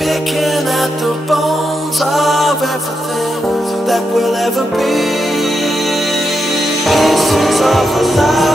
Picking at the bones of everything that will ever be. Pieces of a life